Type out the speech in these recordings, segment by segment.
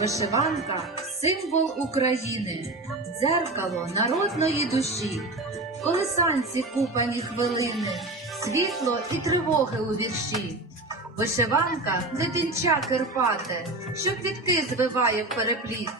Вишиванка символ України, дзеркало народної душі, колесанці купані хвилини, світло і тривоги у вірші. Вишиванка дитинча кирпате, що квітки звиває в перепліт,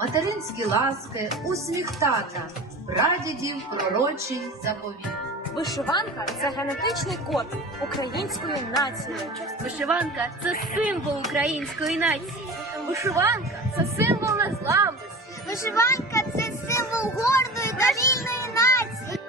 материнські ласки, усміх тата, прадідів пророчий заповіт. Вишиванка це генетичний код української нації. Вишиванка це символ української нації. Вишиванка це символ незламності. Вишиванка це символ гордої та вільної нації.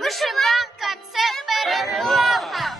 Вишиванка це перемога.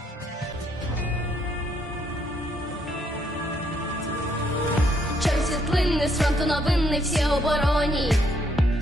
Час світлинний, з фронту новинний, всі обороні.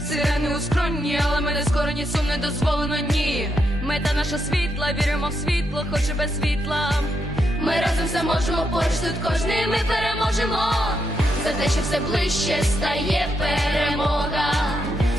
Сирени у скроні, але ми не скорені, сум не дозволено ні. Мета наша світла, віримо в світло, хоч і без світла. Ми разом все можемо, поруч тут кожний ми переможемо. За те, що все ближче стає перемога.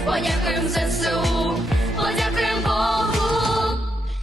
Подякуємо ЗСУ, подякуємо Богу.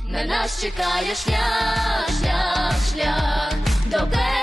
На нас чекає шлях, шлях, шлях до перемоги.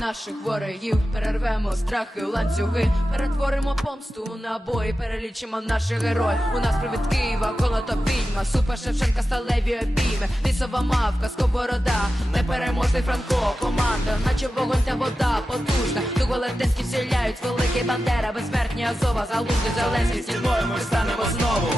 Наших ворогів, перервемо страхи, ланцюги, перетворимо помсту на бої, перелічимо наших героїв. У нас привід Києва, колото відьма, супер Шевченка, сталеві обійми, лісова мавка, сковорода, непереможний Франко, команда, наче вогонь та вода, потужна. Дуго Летенські вселяють, великий Бандера, безсмертні Азова, залужний Зеленський, стіною ми станемо знову.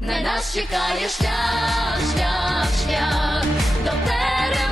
На нас чекає шлях, шлях, шлях. До перемоги,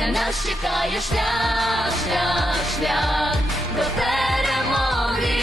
На нас чекає шлях, шлях, шлях до перемоги,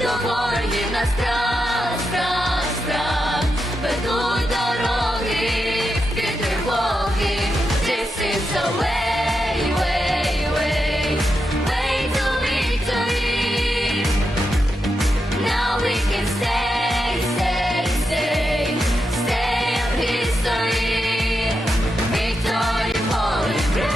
до ворогів на страх, страх.